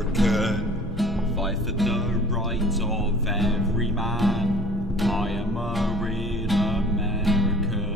American. Fight for the rights of every man. I am a real American.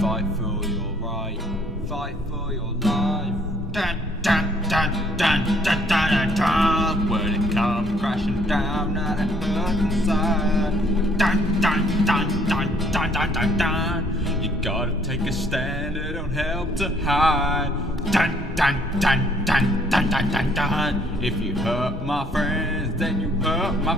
Fight for your right, fight for your life. Dun, dun, dun, dun, dun, dun, dun. When it comes crashing down and it hurts inside. Dun, dun, dun, dun, dun, dun, dun, dun. You gotta take a stand, it don't help to hide. Dun, dun, dun, dun, dun, dun, dun, dun. If you hurt my friends, then you hurt my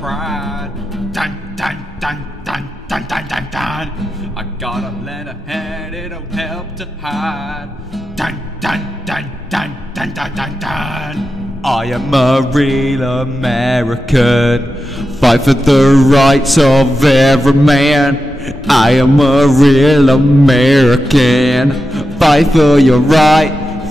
pride. Dun, dun, dun, dun, dun, dun, dun, dun. I gotta lend a hand, it don't help to hide. Dun, dun, dun, dun, dun, dun, dun, dun. I am a real American. Fight for the rights of every man. I am a real American. Fight for your right,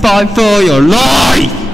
fight for your life.